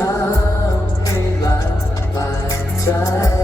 ทำให้หลับตาใจ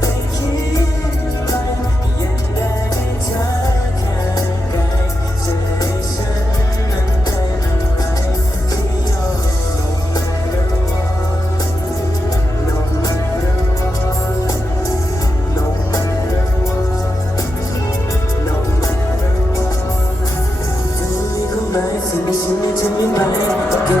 see me, see me, to me about.